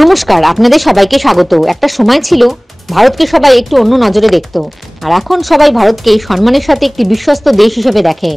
নমস্কার, আপনাদের সবাইকে স্বাগত। একটা সময় ছিল, ভারতকে সবাই একটু অন্য নজরে দেখত। আর এখন সবাই ভারতকে সম্মানের সাথে একটি বিশ্বস্ত দেশ হিসেবে দেখে।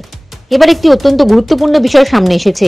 এবার একটি অত্যন্ত গুরুত্বপূর্ণ বিষয় সামনে এসেছে।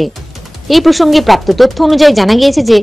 এই প্রসঙ্গে প্রাপ্ত তথ্য অনুযায়ী জানা গিয়েছে যে,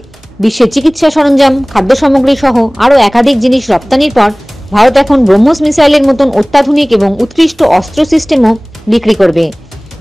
বিশ্বের চিকিৎসা সরঞ্জাম, খাদ্য সামগ্রী সহ আরও একাধিক জিনিস রপ্তানির পর ভারত এখন ব্রহ্মস মিসাইলের মতন অত্যাধুনিক এবং উৎকৃষ্ট অস্ত্র সিস্টেমও বিক্রি করবে।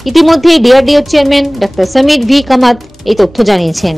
ইতিমধ্যে DRDO chairman doctor Samir V Kamat এই তথ্য জানিয়েছেন।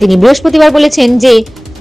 তিনি বৃহস্পতিবার বলেছেন যে,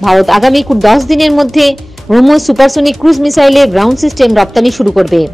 ভারত আগামী দশ দিনের মধ্যে ব্রহ্মোস সুপারসোনিক ক্রুজ মিসাইলের গ্রাউন্ড সিস্টেম রপ্তানি শুরু করবে।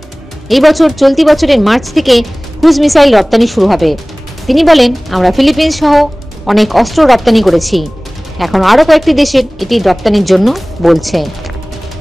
এই বছর চলতি বছরের মার্চ থেকে ক্রুজ মিসাইল রপ্তানি শুরু হবে। তিনি বলেন, আমরা ফিলিপিন্স সহ অনেক অস্ত্র রপ্তানি করেছি। এখন আরও কয়েকটি দেশের এটি রপ্তানির জন্য বলছে।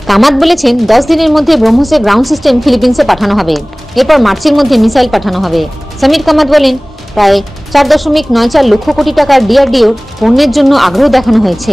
কামাত বলেছেন, দশ দিনের মধ্যে ব্রহ্মসের গ্রাউন্ড সিস্টেম ফিলিপিন্সে পাঠানো হবে। এরপর মার্চের মধ্যে মিসাইল পাঠানো হবে। সমীর কামাত বলেন, প্রায় চার দশমিক নয় চার লক্ষ কোটি টাকার ডিআরডিও পণ্যের জন্য আগ্রহ দেখানো হয়েছে।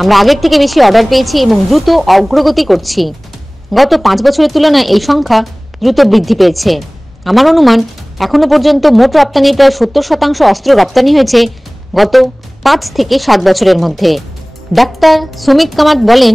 আমরা আগের থেকে বেশি অর্ডার পেয়েছি এবং দ্রুত অগ্রগতি করছি। গত পাঁচ বছরের তুলনায় এই সংখ্যা দ্রুত বৃদ্ধি পেয়েছে। আমার অনুমান, এখনও পর্যন্ত মোট রপ্তানির প্রায় সত্তর শতাংশ অস্ত্র রপ্তানি হয়েছে গত পাঁচ থেকে সাত বছরের মধ্যে। ডাক্তার সুমিত কামাত বলেন,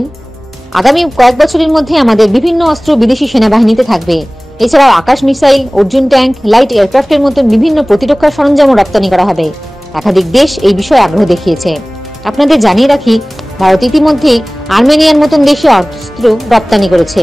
আগামী কয়েক বছরের মধ্যে আমাদের বিভিন্ন অস্ত্র বিদেশি সেনাবাহিনীতে থাকবে। এছাড়াও Akash missile, Arjun tank, light এয়ারক্রাফটের মতন বিভিন্ন প্রতিরক্ষা সরঞ্জামও রপ্তানি করা হবে। একাধিক দেশ এই বিষয়ে আগ্রহ দেখিয়েছে। আপনাদের জানিয়ে রাখি, ভারত ইতিমধ্যে আর্মেনিয়ার মতন দেশে অস্ত্র রপ্তানি করেছে।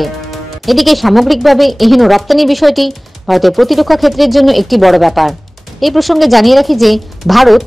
এদিকে সামগ্রিকভাবে এহেন রপ্তানির বিষয়টি ভারতের প্রতিরক্ষা ক্ষেত্রের জন্য একটি বড় ব্যাপার। এই প্রসঙ্গে জানিয়ে রাখি যে, ভারত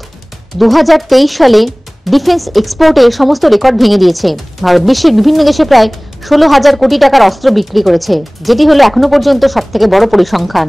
দু হাজার তেইশ সালে ডিফেন্স এক্সপোর্টের সমস্ত রেকর্ড ভেঙে দিয়েছে। ভারত বিশ্বের বিভিন্ন দেশে প্রায় ষোলো হাজার কোটি টাকার অস্ত্র বিক্রি করেছে, যেটি হলো এখনও পর্যন্ত সব থেকে বড় পরিসংখ্যান।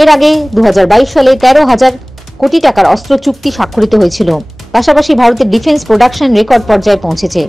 এর আগে দু হাজার বাইশ সালে তেরো হাজার কোটি টাকার অস্ত্র চুক্তি স্বাক্ষরিত হয়েছিল। পাশাপাশি ভারতের ডিফেন্স প্রোডাকশন রেকর্ড পর্যায়ে পৌঁছেছে।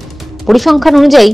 পরিসংখ্যান অনুযায়ী,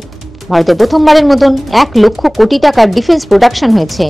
ভারতে প্রথমবারের মতন এক লক্ষ কোটি টাকার ডিফেন্স প্রোডাকশন হয়েছে।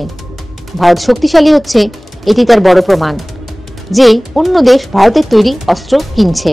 ভারত শক্তিশালী হচ্ছে, এটি তার বড় প্রমাণ, যে অন্য দেশ ভারতের তৈরি অস্ত্র কিনছে।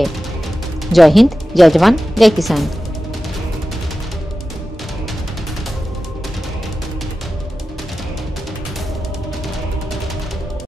জয় হিন্দ, জয় জওয়ান, জয় কিষান